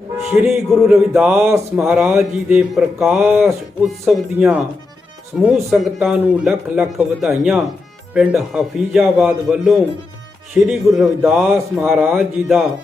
ਸ੍ਰੀ ਗੁਰੂ ਰਵਿਦਾਸ ਮਹਾਰਾਜ ਜੀ ਦੇ ਪ੍ਰਕਾਸ਼ ਉਤਸਵ ਦੀਆਂ ਸਮੂਹ ਸੰਗਤਾਂ ਨੂੰ ਲੱਖ ਲੱਖ ਵਧਾਈਆਂ। ਪਿੰਡ ਹਫੀਜ਼ਾਬਾਦ ਵੱਲੋਂ ਸ੍ਰੀ ਗੁਰੂ ਰਵਿਦਾਸ ਮਹਾਰਾਜ ਜੀ ਦਾ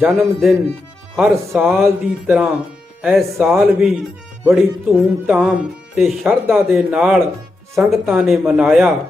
ਜਨਮ ਦਿਨ ਹਰ ਸਾਲ ਦੀ ਤਰ੍ਹਾਂ ਇਸ ਸਾਲ ਵੀ ਬੜੀ ਧੂਮ-ਧਾਮ ਤੇ ਸ਼ਰਧਾ ਦੇ ਨਾਲ ਸੰਗਤਾਂ ਨੇ ਮਨਾਇਆ।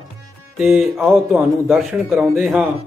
ਤੇ ਆਓ ਤੁਹਾਨੂੰ ਦਰਸ਼ਨ ਕਰਾਉਂਦੇ ਹਾਂ।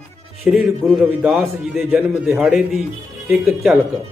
ਸ੍ਰੀ ਗੁਰੂ ਰਵਿਦਾਸ ਜੀ ਦੇ ਜਨਮ ਦਿਹਾੜੇ ਦੀ ਇੱਕ ਝਲਕ।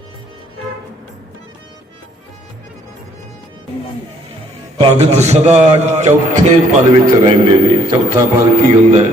ਭਗਤ ਸਦਾ ਚੌਥੇ ਪਦ ਵਿੱਚ ਰਹਿੰਦੇ ਨੇ। ਚੌਥਾ ਪਦ ਕੀ ਹੁੰਦਾ ਹੈ?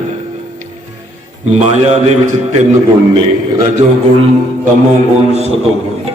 ਮਾਇਆ ਦੇ ਵਿੱਚ ਤਿੰਨ ਗੁਣ ਨੇ। ਰਜੋ ਗੁਣ, ਤਮੋ ਗੁਣ, ਸਤੋ ਗੁਣ।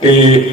ਤੇ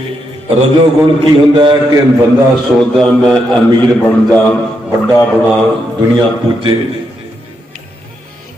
ਰਜੋ ਗੁਣ ਕੀ ਹੁੰਦਾ ਹੈ ਕਿ ਬੰਦਾ ਸੋਚਦਾ, ਮੈਂ ਅਮੀਰ ਬਣ ਜਾ ਵੱਡਾ ਬਣਾ, ਦੁਨੀਆ ਪੂਜੇ।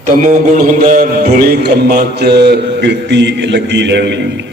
ਤਮੋ ਗੁਣ ਹੁੰਦਾ ਹੈ, ਬੁਰੇ ਕੰਮਾਂ 'ਚ ਬਿਰਤੀ ਲੱਗੀ ਰਹਿਣੀ।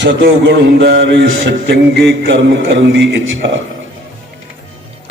ਸਤੋ ਗੁਣ ਹੁੰਦਾ ਹੈ ਵੀ ਸਚੰਗੇ ਕਰਮ ਕਰਨ ਦੀ ਇੱਛਾ।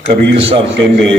ਕਬੀਰ ਸਾਹਿਬ ਕਹਿੰਦੇ,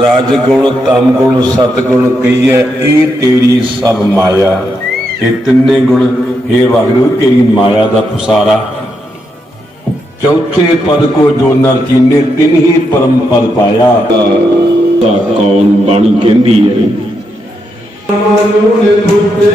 ਰਾਜ ਗੁਣ ਤਮ ਗੁਣ, ਸਤ ਗੁਣ ਕਹੀਏ ਇਹ ਤੇਰੀ ਸਭ ਮਾਇਆ। ਇਹ ਤਿੰਨੇ ਗੁਣ ਇਹ ਵਾਹਿਗੁਰੂ, ਤੇਰੀ ਮਾਇਆ ਦਾ ਪਸਾਰਾ। ਚੌਥੇ ਪਦ ਕੋ ਜੋ ਨਰ ਚੀਨੇ, ਤਿੰਨ ਹੀ ਪਰਮ ਪਦ ਪਾਇਆ। ਤਾਂ ਕੌਣ ਬਾਣੀ ਕਹਿੰਦੀ ਹੈ? ਮਨੂਨ ਬੁੱਧੇ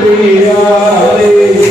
ਪਿਆਰੇ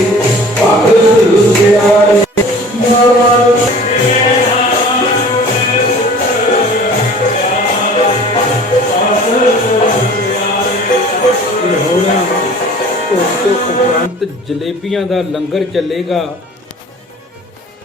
ਉਪਰੰਤ ਜਲੇਬੀਆਂ ਦਾ ਲੰਗਰ ਚੱਲੇਗਾ।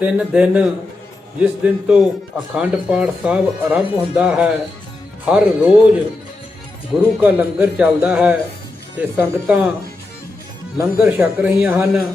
ਤਿੰਨ ਦਿਨ ਜਿਸ ਦਿਨ ਤੋਂ ਅਖੰਡ ਪਾਠ ਸਾਹਿਬ ਆਰੰਭ ਹੁੰਦਾ ਹੈ, ਹਰ ਰੋਜ਼ ਗੁਰੂ ਕਾ ਲੰਗਰ ਚੱਲਦਾ ਹੈ ਤੇ ਸੰਗਤਾਂ ਲੰਗਰ ਛਕ ਰਹੀਆਂ ਹਨ।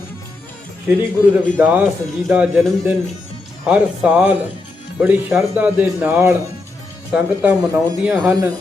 ਸ੍ਰੀ ਗੁਰੂ ਰਵਿਦਾਸ ਜੀ ਦਾ ਜਨਮ ਦਿਨ ਹਰ ਸਾਲ ਬੜੀ ਸ਼ਰਧਾ ਦੇ ਨਾਲ ਸੰਗਤਾਂ ਮਨਾਉਂਦੀਆਂ ਹਨ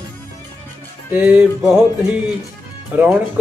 ਤੇ ਬਹੁਤ ਹੀ ਰੌਣਕ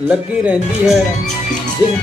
ਲੱਗੀ ਰਹਿੰਦੀ ਹੈ ਜਿਸ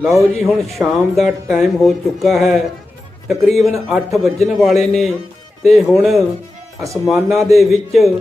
ਲਓ ਜੀ, ਹੁਣ ਸ਼ਾਮ ਦਾ ਟਾਈਮ ਹੋ ਚੁੱਕਾ ਹੈ। ਤਕਰੀਬਨ 8 ਵੱਜਣ ਵਾਲੇ ਨੇ ਤੇ ਹੁਣ ਅਸਮਾਨਾਂ ਦੇ ਵਿੱਚ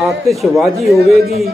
ਆਤਿਸ਼ਬਾਜ਼ੀ ਹੋਵੇਗੀ।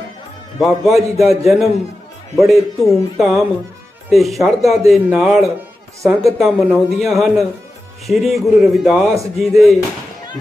ਬਾਬਾ ਜੀ ਦਾ ਜਨਮ ਬੜੇ ਧੂਮ-ਧਾਮ ਤੇ ਸ਼ਰਧਾ ਦੇ ਨਾਲ ਸੰਗਤਾਂ ਮਨਾਉਂਦੀਆਂ ਹਨ। ਸ੍ਰੀ ਗੁਰੂ ਰਵਿਦਾਸ ਜੀ ਦੇ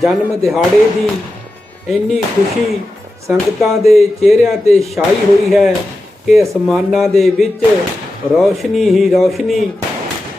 ਜਨਮ ਦਿਹਾੜੇ ਦੀ ਇੰਨੀ ਖੁਸ਼ੀ ਸੰਗਤਾਂ ਦੇ ਚਿਹਰਿਆਂ ਤੇ ਛਾਈ ਹੋਈ ਹੈ ਕਿ ਅਸਮਾਨਾਂ ਦੇ ਵਿੱਚ ਰੌਸ਼ਨੀ ਹੀ ਰੌਸ਼ਨੀ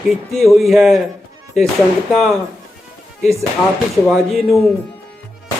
ਕੀਤੀ ਹੋਈ ਹੈ ਤੇ ਸੰਗਤਾਂ ਇਸ ਆਤਿਸ਼ਬਾਜ਼ੀ ਨੂੰ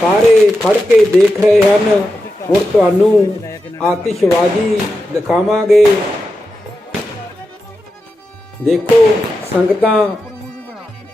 ਸਾਰੇ ਫੜ ਕੇ ਦੇਖ ਰਹੇ ਹਨ। ਹੁਣ ਤੁਹਾਨੂੰ ਆਤਿਸ਼ਬਾਜ਼ੀ ਦਿਖਾਵਾਂਗੇ। ਦੇਖੋ, ਸੰਗਤਾਂ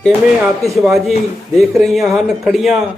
ਕਿਵੇਂ ਆਤਿਸ਼ਬਾਜ਼ੀ ਦੇਖ ਰਹੀਆਂ ਹਨ ਖੜੀਆਂ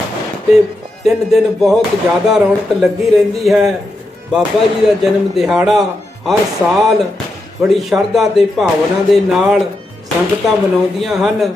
ਤੇ ਤਿੰਨ ਦਿਨ ਬਹੁਤ ਜ਼ਿਆਦਾ ਰੌਣਕ ਲੱਗੀ ਰਹਿੰਦੀ ਹੈ। ਬਾਬਾ ਜੀ ਦਾ ਜਨਮ ਦਿਹਾੜਾ ਹਰ ਸਾਲ ਬੜੀ ਸ਼ਰਧਾ ਤੇ ਭਾਵਨਾ ਦੇ ਨਾਲ ਸੰਗਤਾਂ ਮਨਾਉਂਦੀਆਂ ਹਨ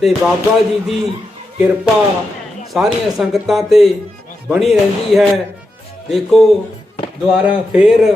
ਤੇ ਬਾਬਾ ਜੀ ਦੀ ਕਿਰਪਾ ਸਾਰੀਆਂ ਸੰਗਤਾਂ ਤੇ ਬਣੀ ਰਹਿੰਦੀ ਹੈ। ਦੇਖੋ ਦੁਆਰਾ ਫੇਰ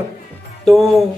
ਤੋਂ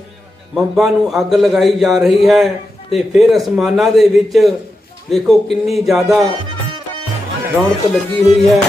ਮੰਬਾਂ ਨੂੰ ਅੱਗ ਲਗਾਈ ਜਾ ਰਹੀ ਹੈ ਤੇ ਫਿਰ ਅਸਮਾਨਾਂ ਦੇ ਵਿੱਚ ਦੇਖੋ ਕਿੰਨੀ ਜ਼ਿਆਦਾ ਰੌਣਕ ਲੱਗੀ ਹੋਈ ਹੈ।